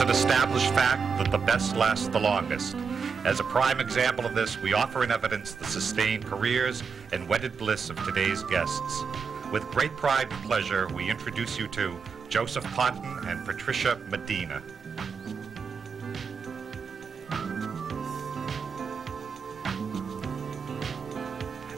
It's an established fact that the best last the longest. As a prime example of this, we offer in evidence the sustained careers and wedded bliss of today's guests. With great pride and pleasure, we introduce you to Joseph Cotten and Patricia Medina.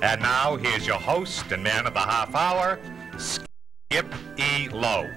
And now, here's your host and man of the half hour, Skip E. Lowe.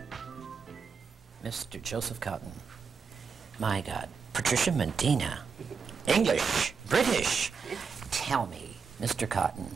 Mr. Joseph Cotten. My God. Patricia Medina. English. British. Tell me, Mr. Cotten,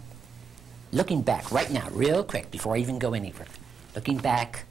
looking back right now, real quick, before I even go any further, looking back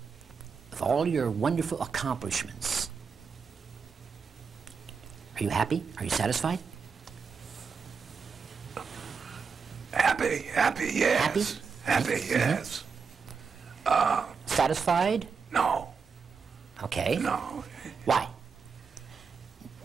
of all your wonderful accomplishments, are you happy? Are you satisfied? Happy, happy, yes. Happy? Happy, mm-hmm. yes. Satisfied? No, Okay. no. Why?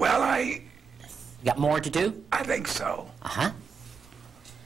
Well, I, You got more to do? I think so. Uh-huh.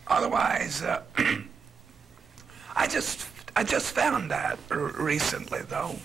Otherwise, uh, I just, I just found that r- recently, though.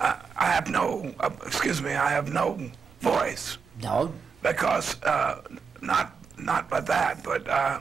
I, I have no, uh, excuse me, I have no voice No? because uh, not, not but that, but, uh,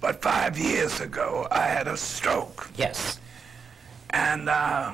but five years ago I had a stroke. Yes. and uh,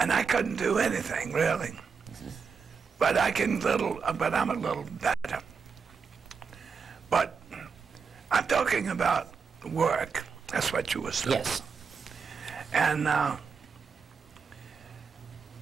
and I couldn't do anything really. But I can little, but I'm a little better. But I'm talking about work. That's what you were saying. Yes. And uh,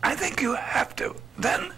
I think you have to. Then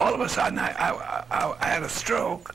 all of a sudden I, I, I, I had a stroke,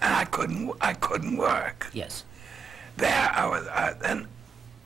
and I couldn't I couldn't work Yes. there I was, uh, then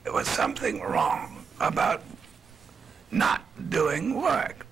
there was something wrong about not doing work.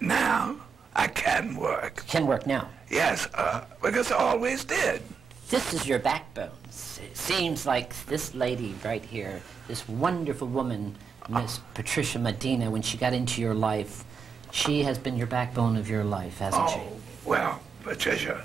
Now I can work. Can work now. Yes, uh, because I always did. This is your backbone. It seems like this lady right here, this wonderful woman, Miss Patricia Medina, when she got into your life, she has been your backbone of your life, hasn't she? Oh, well, Patricia,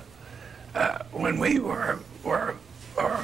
uh, when we were, were, or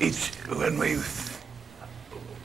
each, when we,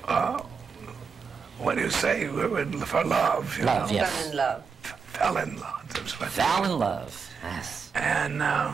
uh, what do you say, we were for love, you Love, know, yes. Fell in love. Fell in love. That's what Val in love. Yes. and uh,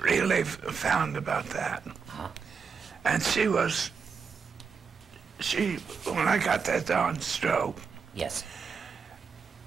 really f- found about that. Huh. And she was, she, when I got that darn stroke, Yes.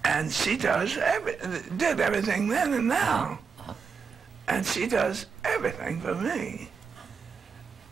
and she does every, did everything then and now. Huh? And she does everything for me,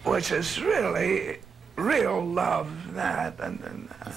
which is really real love, that. And, and uh,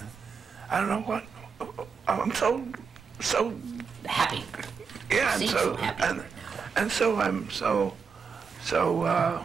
I don't know what, I'm so, so Happy. yeah, and Seems so, so happy and, and so I'm so, so uh,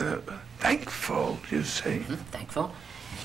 uh, thankful, you see. Thankful.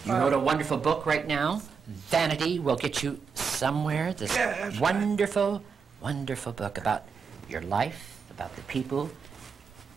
You wrote a wonderful book right now. Vanity will get you somewhere. This Yeah, that's right. wonderful, wonderful book about your life, about the people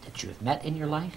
that you have met in your life,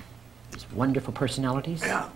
these wonderful personalities. Yeah.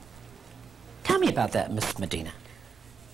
Tell me about that, Miss Medina.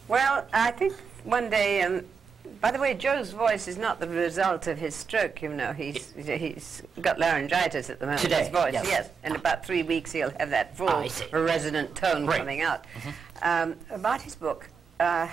Well, I think one day, um, by the way, Joe's voice is not the result of his stroke, you know. He's, he's got laryngitis at the moment. Today, His voice, yes. In about three weeks, he'll have that full I resonant tone Great. coming out. Um, about his book, uh,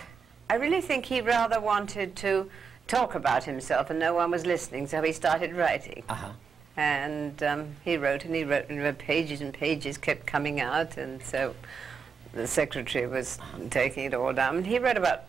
I really think he rather wanted to talk about himself, and no one was listening, so he started writing. Uh-huh. And um, he wrote and he wrote and wrote pages and pages kept coming out, and so the secretary was taking it all down. And he wrote about,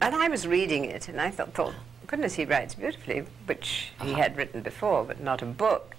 and I was reading it, and I thought, thought goodness, he writes beautifully, which he had written before, but not a book.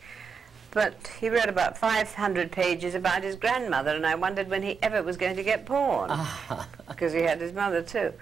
But he wrote about 500 pages about his grandmother, and I wondered when he ever was going to get born, because he had his mother too.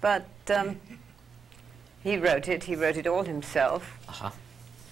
But um, he wrote it, he wrote it all himself, Uh-huh.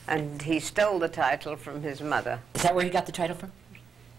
and he stole the title from his mother. Is that where he got the title from?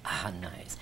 Ah, nice.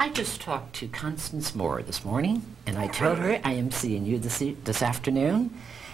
I just talked to Constance Moore this morning, and I told her I am seeing you this, e- this afternoon,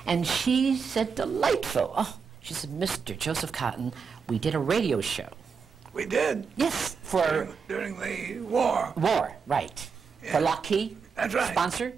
and she said, delightful. Oh, she said, Mr. Joseph Cotten, we did a radio show. We did Yes, for during, during the war. war, right. Yeah. For Lockheed, That's right. sponsor.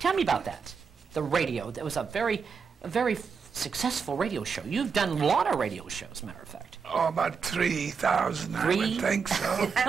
Tell me about that. The radio. That was a very, a very successful radio show. You've done a lot of radio shows, matter of fact. Oh, about 3,000, I Three? would think so.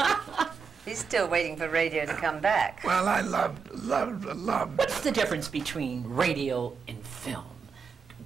He's still waiting for radio to come back. Well, I loved, loved, loved. What's the difference between radio and film?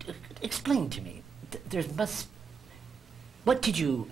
D- explain to me. Th- There must. What did you.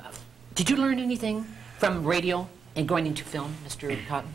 Did you learn anything from radio and going into film, Mr. Cotten?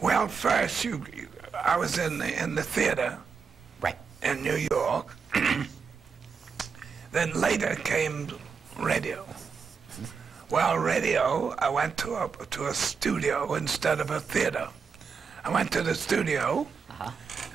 Well, first, you, you- I was in the, in the theater Right. in New York. then later came radio. Well, radio, I went to a, to a studio instead of a theater. I went to the studio, Uh-huh.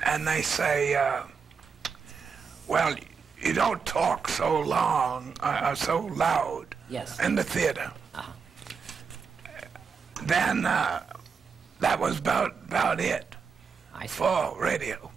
and they say, uh, well, you don't talk so long, uh, uh, so loud Yes. in the theater. Uh-huh. Then uh, that was about, about it for radio.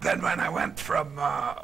Then when I went from uh,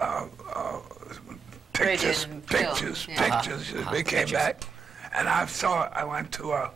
uh, uh, pictures, Radio and film, pictures, yeah. pictures, Uh-huh, we came pictures. back, and I saw. I went to uh,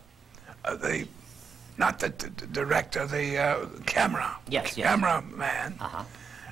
uh, the, not the, d- d- director, the uh, camera, Yes, yes. cameraman. Uh-huh.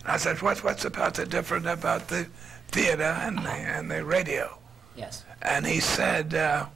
And I said, "What's what's about the different about the theater and the and the radio?" Yes. And he said, uh,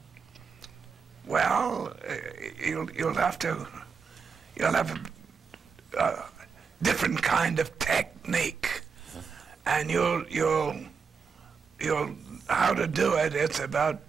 "Well, uh, you'll you'll have to you'll have a, a different kind of technique, and you'll you'll you'll how to do it. It's about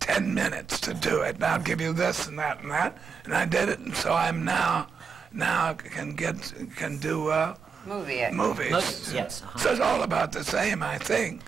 ten minutes to do it. And I'll give you this and that and that, and I did it, and so I'm now now can get can do uh, Movie acting. movies. Movies, yes, uh-huh. So it's all about the same, I think.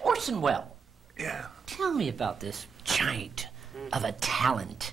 Orson Welles. Yeah. Tell me about this giant of a talent.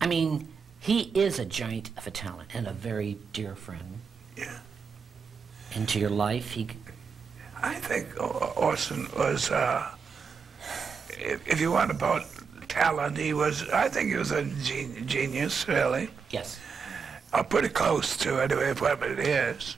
I mean, he is a giant of a talent and a very dear friend. Yeah. Into your life, he. I think Orson was, uh, if, if you want about talent, he was, I think he was a gen- genius, really. Yes. Or pretty close to it, whatever it is.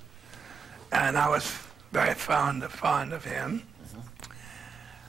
And I was very fond of, fond of him.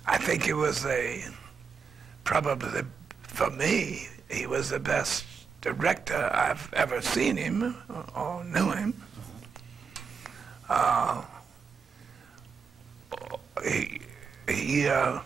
I think he was a, probably, the, for me, he was the best director I've ever seen him or, or knew him. Uh, he, he, uh,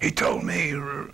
he told me uh,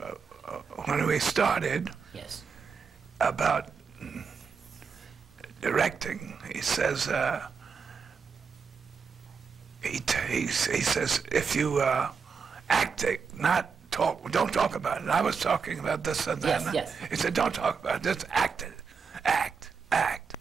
uh, when we started Yes. about directing. He says, uh, he, t- he, he says, if you uh, act it, not talk, don't talk about it. I was talking about this and Yes, that. yes. He said, don't talk about it, just act it. Act, act.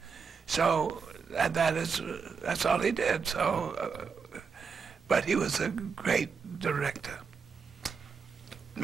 So that, that is, uh, that's all he did. So, uh, but he was a great director.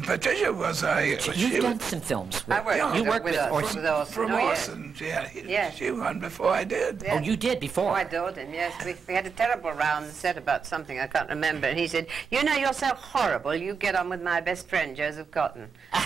Patricia was a. You've done was, some films. I worked Yeah. you with, worked with, with Orson. with Orson. From oh. Orson, yeah. he- Yeah. She won before I did. Yeah. Oh, you did Oh, before. I adored him, yes. We, we had a terrible round set about something I can't remember. And he said, You know, you're so horrible. You get on with my best friend, Joseph Cotten.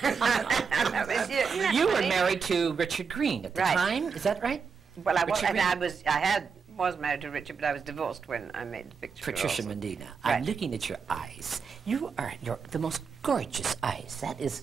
That was- isn't You were married to Richard Greene at the Right. time. Is that right? Well, I was, Richard and I was, I had, was married to Richard, but I was divorced when I made the picture. Patricia also. Medina. Right. I'm looking at your eyes. You are your the most gorgeous eyes. That is,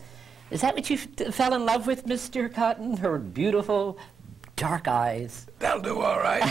is that what you f- fell in love with, Mr. Cotten? Her beautiful dark eyes. That'll do all right.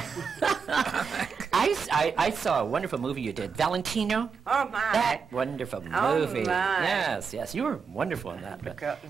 I saw a wonderful movie you did, Valentino. Oh, my. That wonderful Oh, movie. my. Yes, yes, you were wonderful in that.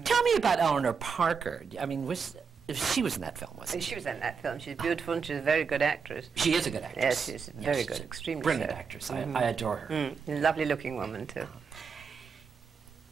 Tell me about Eleanor Parker. I mean, was she was in that film, wasn't she? She was in that film. She's beautiful and she's a very good actress. She is a good actress. Yes, she's very she's good, extremely brilliant so. actress. I, I adore her. Mm, lovely looking woman, too.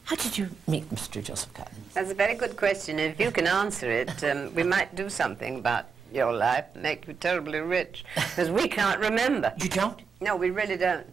How did you meet Mr. Joseph Cotten? That's a very good question. If you can answer it, um, we might do something about your life, make you terribly rich, because we can't remember. You don't? No, we really don't.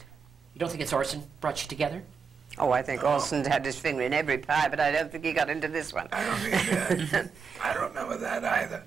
You don't think it's Orson brought you together? Oh, I think Orson had his finger in every pie, but I don't think he got into this one. I don't think that. I don't remember that either.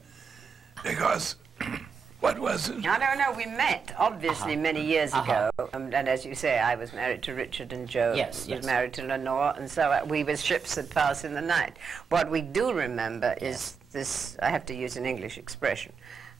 Because what was it? I don't know. We met, obviously, many years Uh-huh. ago. Um, and as you say, I was married to Richard and Joe Yes, was yes. married to Lenore, and so uh, we were ships that pass in the night. What we do remember is this, I have to use an English expression.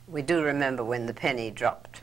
We do remember when the penny dropped,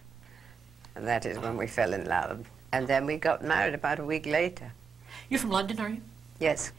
and that is when we fell in love. And then we got married about a week later. You're from London, are you? Yes.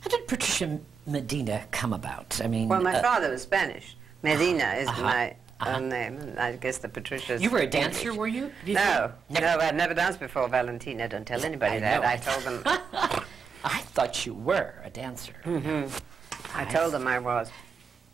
How did Patricia Medina come about? I mean, Well, my uh, father was Spanish. Medina is Uh-huh. my Uh-huh. own name, I guess the Patricia's you were a dancer, were you? No, Never- no, I'd never danced before Valentino. Don't tell anybody I that. know. I told them. I thought you were a dancer. Mm-hmm. I told them I was.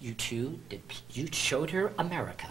You two did. You showed her America,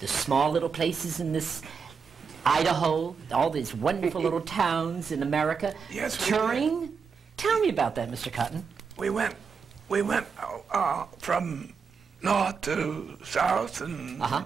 the small little places in this Idaho, all these wonderful little towns in America. Yes, did. touring. Tell me about that, Mr. Cotten. We went, we went uh, from north to south and Uh huh.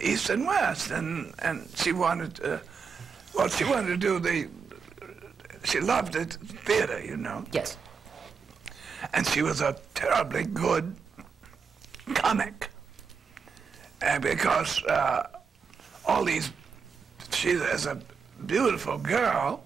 east and west, and and she wanted, to, well, she wanted to do the, she loved the theater, you know, Yes. and she was a terribly good comic, and because uh, all these, she is a beautiful girl,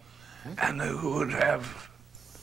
and who would have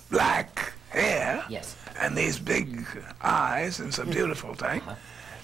black hair, Yes. and these big eyes and some beautiful thing.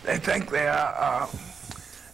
They think they are. Uh,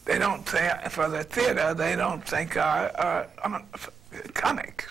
they don't think for the theater. They don't think are, are, comic.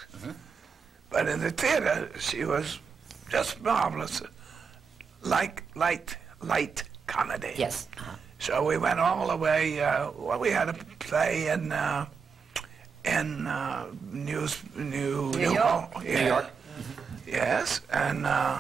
But in the theater, she was just marvelous, like light, light comedy. Yes. Uh-huh. So we went all the way. Uh, well, we had a play in uh, in uh, News, New, New York. yeah. New York. Yes, and uh,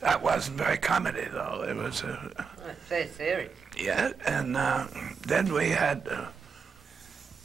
that wasn't very comedy though. It was uh, It's very serious. yeah, and uh, then we had uh,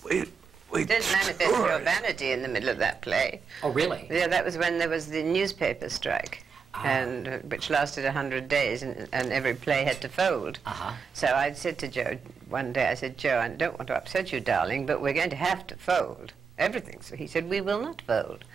we we Didn't manifest your vanity in the middle of that play. Oh, really? Yeah, that was when there was the newspaper strike, and uh, which lasted a hundred days, and, and every play had to fold. Uh-huh. So I said to Joe one day, I said, Joe, I don't want to upset you, darling, but we're going to have to fold everything. So he said, we will not fold.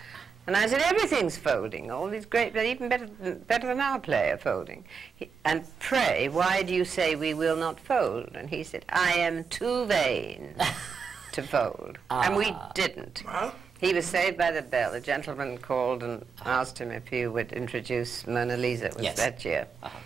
And I said, everything's folding. All these great, even better than, better than our play are folding. He, and pray, why do you say we will not fold? And he said, I am too vain to fold. And we didn't. Well, He was saved by the bell. A gentleman called and asked him if he would introduce Mona Lisa. It was Yes. that year. Uh-huh.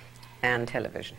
And television.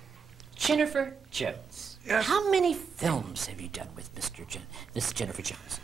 Jennifer Jones. Yes. How many films have you done with Mr. Jen- Miss Jennifer Jones?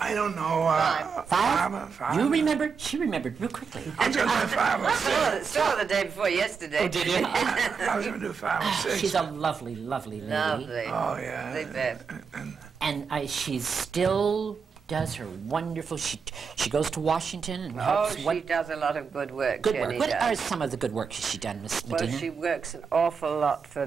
I don't know. Uh, Five? Five. five. You remembered? She remembered real quickly. I was going to do five or I saw, six. saw the day before yesterday. Oh, did you? I was going to do five or six. She's a lovely, lovely lady. Lovely. Oh yeah. They bet. And And I, she still does her wonderful. She she goes to Washington and helps. Oh, she what does a lot of good work. good Jenny work? What are some of the good work she done, Miss Medina? Well, she works an awful lot for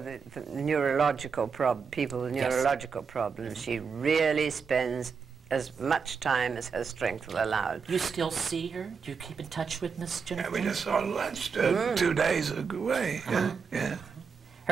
the, for neurological prob- people with Yes. neurological problems. She really spends as much time as her strength will allow. you still see her? Do you keep in touch with Miss yeah, we just saw lunch uh, Mm. two days away. Uh-huh. Yeah. yeah.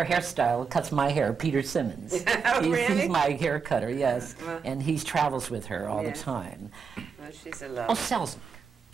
Her hairstyle cuts my hair, Peter Simmons. Oh, he's, really? he's my hair cutter, yes. Well- and he travels with her all Yeah. the time. Well, she's a Oh, love. Selznick.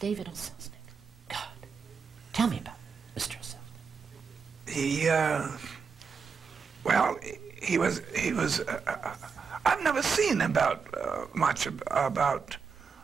David O. Selznick. God. Tell me about Mr. Selznick. He, uh, well, he was, he was, uh, uh, I've never seen about, uh, much ab- about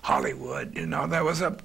Hollywood, you know. There was a,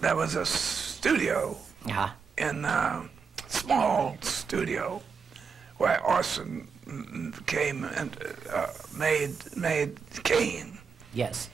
there was a studio Uh-huh. in a small studio where Orson mm, came and uh, made, made Kane. Yes.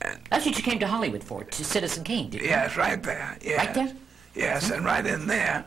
And- That's what you came to Hollywood for, to Citizen Kane, didn't you? Yes, right there. Yes. Right there? Yes, and right in there,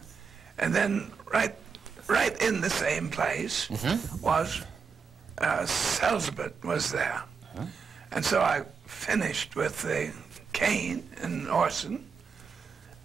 and then right, right in the same place was uh, Selsbert was there, and so I finished with the Kane and Orson.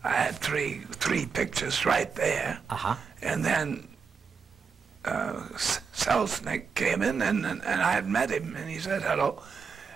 I had three three pictures right there, Uh-huh. and then uh, Selznick came in, and, and, and I had met him, and he said hello,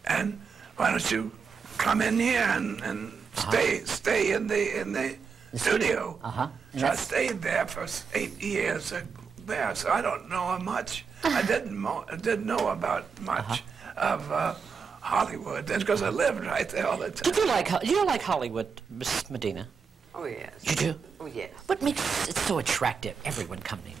and why don't you come in here and, and stay stay in the in the studio? Uh-huh. And So I stayed there for eight years uh, there, so I don't know much. I didn't mo- didn't know about much of uh, Hollywood because I lived right there all the time. Did you like Ho- you like Hollywood, Miss Medina? Oh, yes. You do? Oh, yes. What makes it so attractive? Everyone coming here to Hollywood.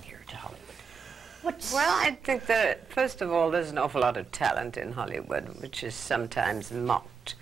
What's Well, I think that, first of all, there's an awful lot of talent in Hollywood, which is sometimes mocked,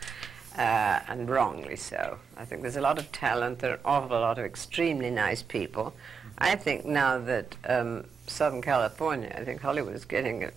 uh, and wrongly so. I think there's a lot of talent, there are an awful lot of extremely nice people. I think now that um, Southern California, I think Hollywood is getting a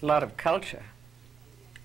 lot of culture.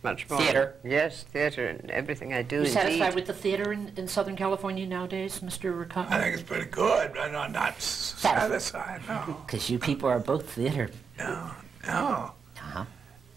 Much more. Theater? Yes, theater and everything I do you satisfied with the theater in, in Southern California nowadays, Mr. I think it's pretty good. I'm not, not s- satisfied. No, Because you people are both theater. no, no. Uh-huh.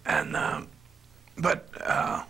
And um, but uh,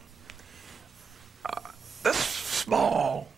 uh, this small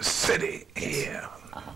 city here,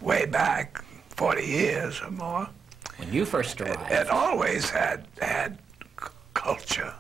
way back 40 years or more. When you first arrived. It always had had c- culture,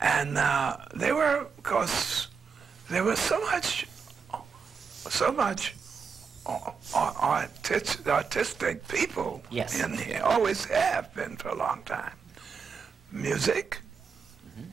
and uh, they were, of course, there was so much, so much a- a- artistic people Yes. in here. Always have been for a long time. Music,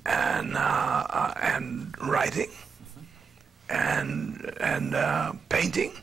and uh, uh, and writing, and and uh, painting.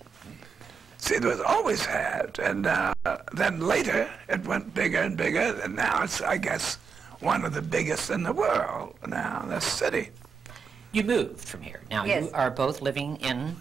See, it was always had, and uh, then later it went bigger and bigger, and now it's, I guess, one of the biggest in the world now, the city. You moved from here. Now Yes. you are both living in.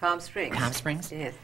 Palm Springs. Palm Springs? Yes.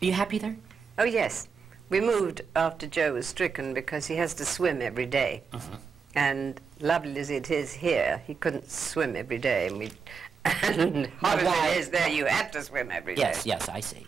Are you happy there? Oh, yes. We moved after Joe was stricken because he has to swim every day. Mm-hmm. And lovely as it is here, he couldn't swim every day. And, we, and hot as why- it is there, you have to swim every day. Yes, yes, I see.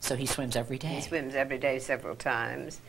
So he swims every day. He swims every day several times.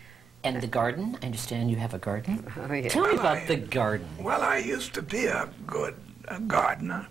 And the garden? I understand you have a garden. Oh, yeah. Tell me Well, about I- the garden. Well, I used to be a good uh, gardener,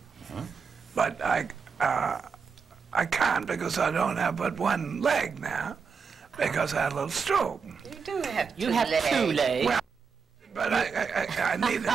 but I uh, I can't because I don't have but one leg now because I had a little stroke. You do have You two have legs. two legs. Well, But I I, I, I need it.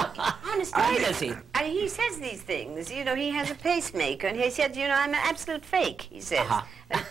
Honestly, Why does he? And he says these things. You know, he has a pacemaker, and he said, you know, I'm an absolute fake. He says. Uh-huh. And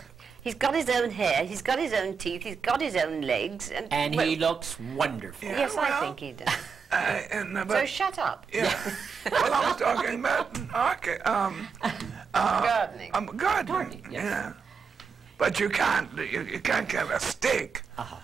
he's got his own hair. He's got his own teeth. He's got his own legs. And, And well, he looks wonderful. Yeah, Yes, I think he does. Uh, and, uh, so shut up. yeah. well, I was talking about okay, um, Gardening. um, gardening. Gardening, yes. Yeah. But you can't you, you can't get a stick Uh-huh.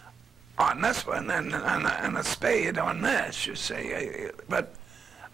on this one and, and, a, and a spade on this. You see, Uh, but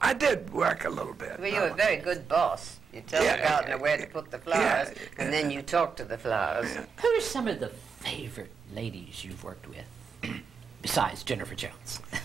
I did work a little bit. Well, you're a very good boss. You tell Yeah, the gardener yeah, where to put the flowers, yeah, and then you talk to the flowers. Who are some of the favorite ladies you've worked with? Besides Jennifer Jones.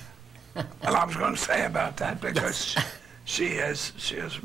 Well, I was going to say about that because she is she is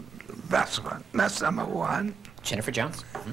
that's one. That's number one. Jennifer Jones? Hmm.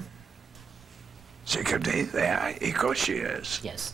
She could be there. Of course she is. Yes.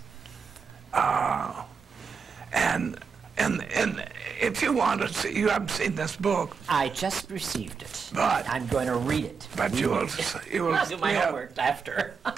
And and and if you want to see, you haven't seen this book, I just received it. But- I'm going to read it. but you will you will. I'll do my yeah, homework after.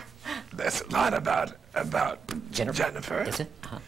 There's a lot about about Jennifer. Jennifer. Is it? Uh-huh.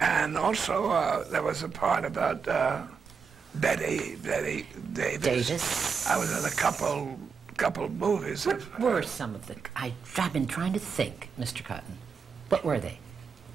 And also uh, there was a part about uh, Betty Bette Davis. Davis. I was in a couple couple movies. What of- were some of the... I, I've been trying to think, Mr. Cotten. What were they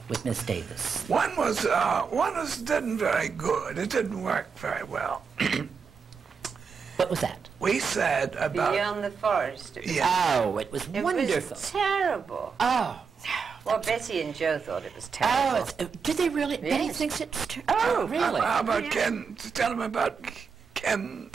with Miss Davis? One was uh, one was didn't very good. It didn't work very well. What was that? We said about Beyond the forest. It was, yeah. Oh, it was it wonderful. was terrible. oh. Well, Betty and Joe thought it was Oh, terrible. it's, uh, did they really? Betty thinks it's... Ter- Oh, oh, How, really? how about Ken? Tell him about Ken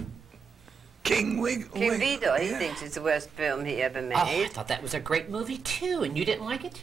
King Wig. King Wig- Vidor, he yeah. thinks it's the worst film he ever made. Oh, I thought that was a great movie, too, and you didn't like it?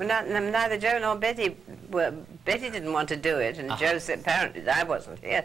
Well, not, neither Joe nor Betty. Well, Betty didn't want to do it, and Uh-huh. Joe said, apparently, I wasn't here.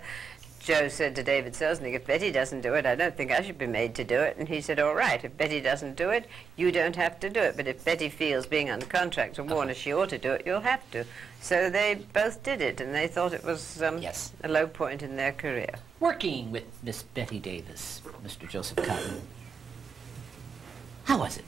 Joe said to David Selznick, if Betty doesn't do it, I don't think I should be made to do it. And he said, all right, if Betty doesn't do it, you don't have to do it. But if Betty feels being under contract to Uh-huh. She ought to do it, you'll have to. So they both did it, and they thought it was um, Yes. a low point in their career. Working with Miss Bette Davis, Mr. Joseph Cotten. How was it?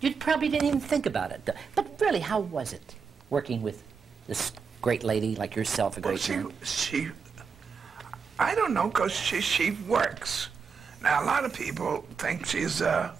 You probably didn't even think about it. But really, how was it working with this great lady like yourself, a Well, great she, man? she, I don't know, because she, she works. Now, a lot of people think she's uh,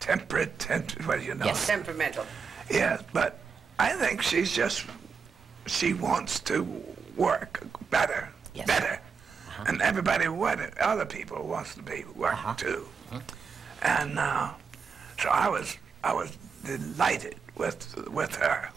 temperate, temp- well, you know. Yes. Temperamental. Yeah, but I think she's just, she wants to work better, Yes. better. And everybody, what other people wants to be working Uh-huh. too. And uh, so I was, I was delighted with, with her.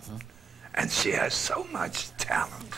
And she has so much talent.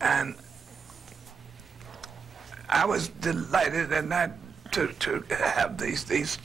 And I was delighted and that to, to have these, these,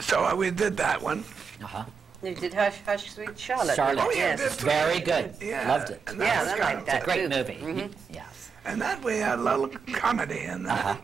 so we did that one. Uh-huh. You did Hush, Hush, Sweet Charlotte. Charlotte. Oh, yeah, yes. Very good. Yeah. Loved it. And Yeah, was I kind like of- that. Great too. movie. Mm-hmm. Yes. And that we had a little comedy in there. Uh-huh.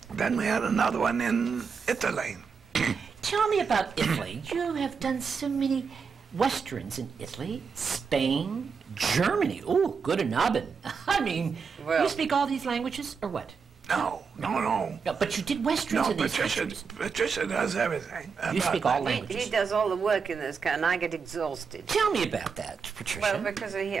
Then we had another one in Italy. Tell me about Italy. You have done so many westerns in Italy, Spain, Germany. Ooh, good and Abend. I mean, Well- you speak all these languages, or what? No, no, no. No, but you did westerns No, in these Patricia, countries. Patricia does everything. You speak all that. He, languages. he does all the work in this car, and I get exhausted. Tell me about that, Patricia. Well, because he,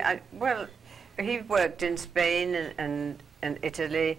I, well, he worked in Spain and, and, and Italy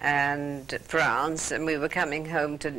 and France, and we were coming home to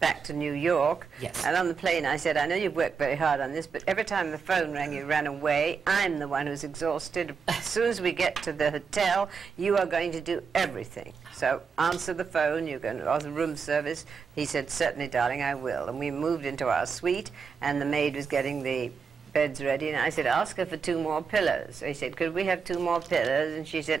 back to New York. Yes. And on the plane, I said, "I know you've worked very hard on this, but every time the phone rang, you ran away. I'm the one who's exhausted. As soon as we get to the hotel, you are going to do everything. So answer the phone. You're going to or the room service." He said, "Certainly, darling, I will." And we moved into our suite, and the maid was getting the bed's ready, and I said, ask her for two more pillows. So he said, could we have two more pillows? And she said,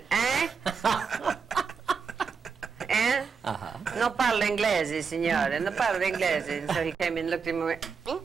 eh? eh? No parlo inglese, signore, no parlo inglese. And so he came in, looked at me, and went, "Hmm?"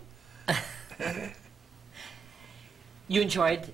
You enjoyed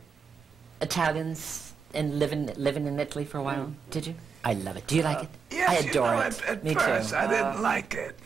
Italians and living living in Italy for a while, mm. did you? I love it. Do you like it? Uh, yes, I you adore know, it. At, at Me first, too. I didn't uh. like it.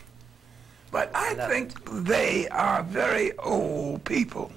But I love think they are very old people.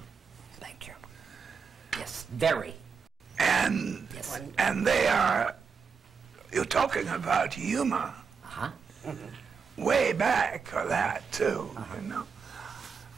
Thank you. Yes, very. And, Yes. and they are, you're talking about humor. Way back for that, too, you know.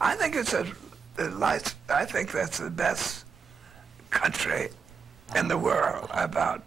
I think it's a, a life, I think that's the best country in the world about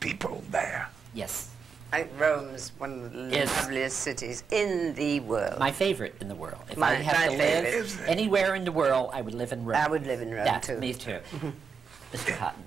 people there. Yes. I, Rome's one of the Yes. loveliest cities in the world. My favorite in the world. If I My- have my to live favorite. Is anywhere in the world, I would live in Rome. I would live in Rome, Yeah, too. me too. Mr. Cotten,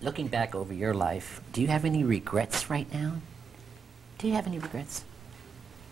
looking back over your life, do you have any regrets right now? Do you have any regrets?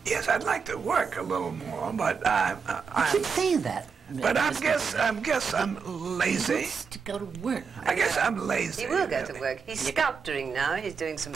Yes, I'd like to work a little more, but I, I I, keep saying that. but I guess, I guess I'm lazy. Wants to go to work. I guess I'm lazy. He will go to work. He's sculpturing now. He's doing some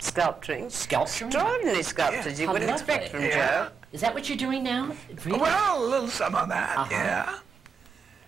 sculpturing. Sculpturing? Extraordinary sculptures you How wouldn't expect from Yeah. Joe. Is that what you're doing now? Really? Well, a little some of that, Uh-huh. yeah.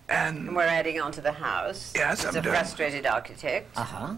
And And we're adding on to the house. Yes, He's I'm a doing- frustrated architect. Uh-huh.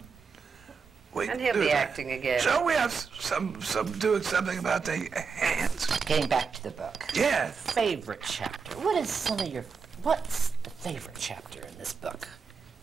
We And he'll do be that. acting again. So we have some, some doing something about the hands. Getting back to the book. Yes. Favorite chapter. What is some of your what's the favorite chapter in this book?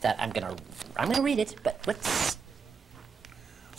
That I'm gonna I'm gonna read it, but what's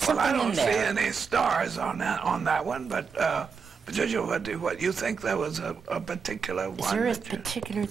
Well, I don't see any stars on that on that one, but uh, Patricia, what do what you think there was a, a particular Is one? Is there a that you- particular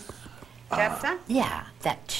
Chapter? yeah, that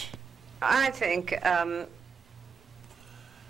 I think, um,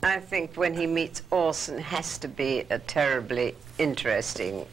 I think when he meets Orson has to be a terribly interesting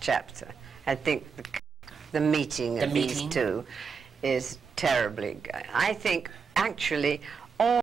chapter. I think the, the meeting The of meeting? these two is terribly good. I think actually all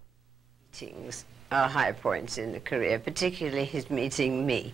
meetings are high points in the career, particularly his meeting me.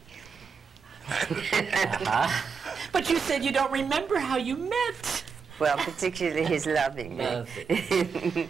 Uh-huh. But you said you don't remember how you met. Well, particularly his loving me.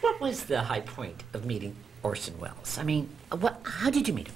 What was the high point of meeting Orson Welles? I mean, what how did you meet him?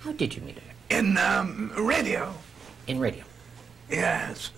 How did you meet him? in um, radio. In radio. Yes.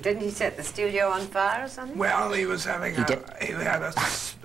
Didn't he set the studio on fire or something? Well, he was having He a did? he had a.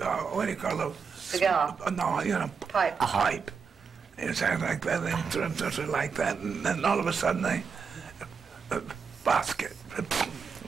uh, what do you call it? Cigar. Uh, no, you know, Pipe. a pipe. He was having like that, and threw him something like that, and then all of a sudden they a basket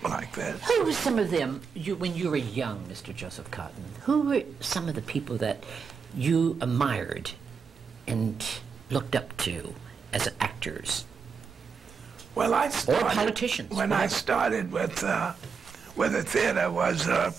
like that. Who were some of them, you, when you were young, Mr. Joseph Cotten, who were some of the people that you admired and looked up to as actors? Well, I started politicians, when I started with uh, with the theater was. Uh,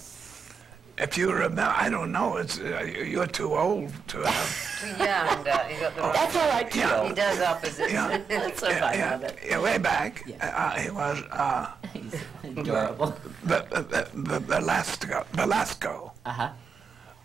if you remember, I don't know. It's uh, you're too old to have. Too young, uh, he got the wrong. That's all right, too. Yeah. He does opposite. Yeah. That's all yeah, I yeah, yeah, way back, Yes. uh, he was uh, He's adorable. the, the, the, the Belasco, Belasco Uh-huh.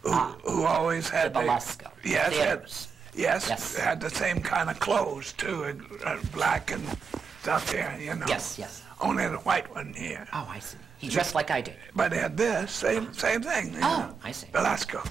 who, who always had The Belasco yes, had, yes, Yes. had the same kind of clothes too, uh, black and stuff here, you know. Yes, yes. Only the white one here. Oh, I see. He dressed like I did. But he had this, same same thing. Oh, know, I see. Belasco.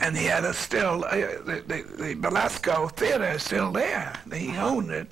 And he had a still, uh, the, the, the Belasco Theater is still there. He owned it.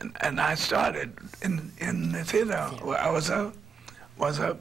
And, and I started in, in the theater. I was a, was a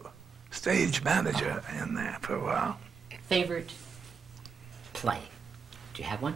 stage manager in there for a while. Favorite play? Do you have one?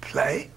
Play?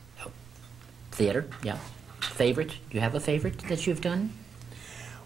Theater, yeah. Favorite? Do you have a favorite that you've done?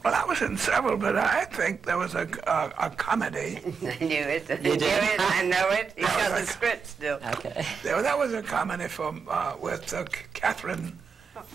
Well, I was in several, but I think there was a, a, a comedy. I knew it. I You knew did? it. I know it. He's got the like- script still. Okay. There, that was a comedy from uh, with uh, Katharine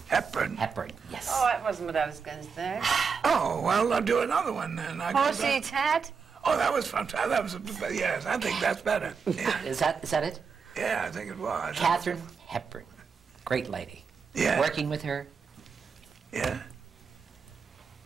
Hepburn. Hepburn, yes. Oh, that wasn't what I was going to say. Oh, well, I'll do another one then. I guess Horsey that- Tat? Oh, that was fantastic. That was, yes, I think that's better. Yeah, Is that, is that it? yeah I think it was. Katharine Hepburn. Great lady. Yeah. Working with her? Yeah.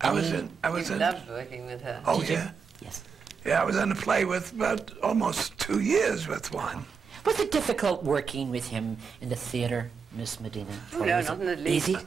I was mm. in, I was You in, loved working with her. oh, Did you? yeah. Yes. Yeah, I was in a play with about almost two years with one. Was it difficult working with him in the theater, Miss Medina? Oh, no, not it in the least. Easy?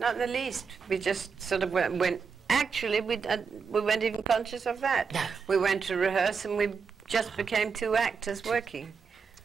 Not in the least. We just sort of went, went actually, we, uh, we weren't even conscious of that. No. We went to rehearse and we just became two actors working.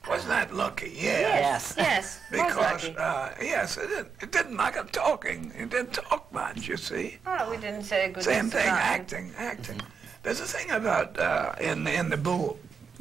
Wasn't that lucky? Yes. Yes. Yes, Because, lucky. uh, yes, it didn't, it didn't like a talking. It didn't talk much, you see. Oh, we didn't say a good Same thing, line. acting, acting. There's a thing about uh, in in the book,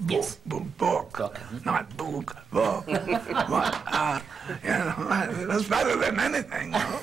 Yes. book, book, Book, mhm. not book, book. but, uh, you know, it was better than anything. You know?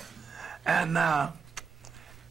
And uh,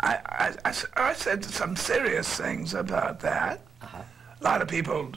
I, I, I I said some serious things about that. Uh-huh. A lot of people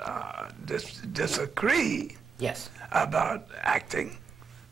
uh, dis- disagree Yes. about acting,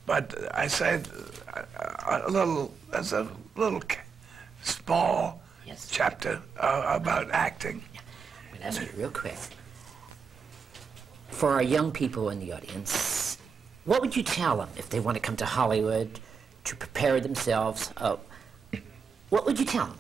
but I said uh, a little, as a little small Yes. chapter uh, about acting. I'm going to ask you real quick. For our young people in the audience, what would you tell them if they want to come to Hollywood to prepare themselves? Uh, what would you tell them?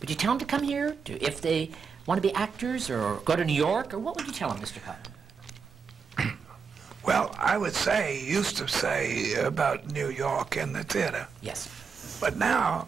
Would you tell them to come here to, if they want to be actors or go to New York? Or what would you tell them, Mr. Cotten? Well, I would say, used to say about New York and the theater, Yes. but now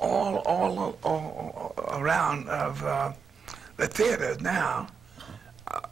all, all, all around of uh, the theater now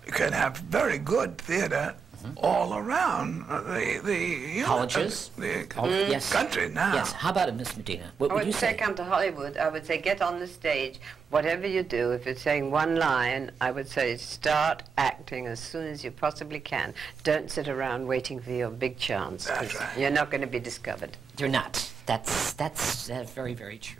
can have very good theater all around uh, the the you know, Colleges? uh, the Oh, yes. country now. Yes. How about it, Miss Medina? What I would you wouldn't say say? come to Hollywood. I would say get on the stage. Whatever you do, if you're saying one line, I would say start acting as soon as you possibly can. Don't sit around waiting for your big chance. That's right. You're not going to be discovered. You're not. That's that's uh, very very true.